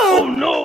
Oh no!